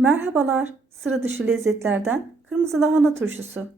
Merhabalar, sıra dışı lezzetlerden kırmızı lahana turşusu.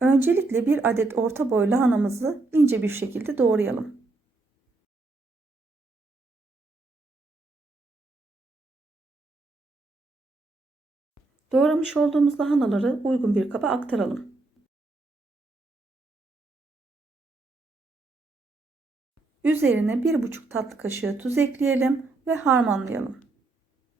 Öncelikle bir adet orta boy lahanamızı ince bir şekilde doğrayalım. Doğramış olduğumuz lahanaları uygun bir kaba aktaralım. Üzerine 1,5 tatlı kaşığı tuz ekleyelim ve harmanlayalım.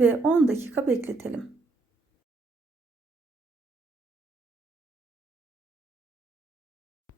Ve 10 dakika bekletelim.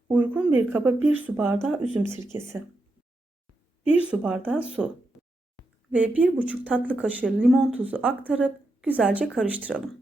Uygun bir kaba 1 su bardağı üzüm sirkesi, 1 su bardağı su ve 1,5 tatlı kaşığı limon tuzu aktarıp güzelce karıştıralım.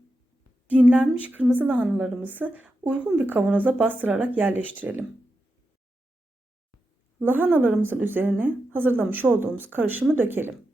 Dinlenmiş kırmızı lahanalarımızı uygun bir kavanoza bastırarak yerleştirelim. Lahanalarımızın üzerine hazırlamış olduğumuz karışımı dökelim.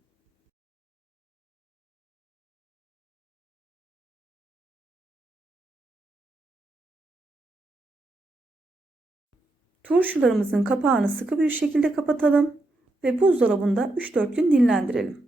Turşularımızın kapağını sıkı bir şekilde kapatalım ve buzdolabında 3-4 gün dinlendirelim.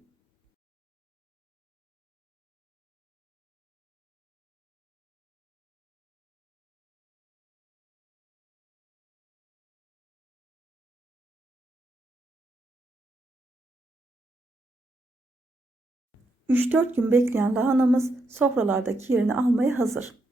...3-4 gün bekleyen lahanamız sofralardaki yerini almaya hazır.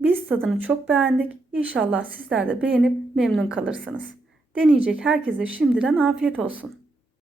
Biz tadını çok beğendik. İnşallah sizler de beğenip memnun kalırsınız. Deneyecek herkese şimdiden afiyet olsun.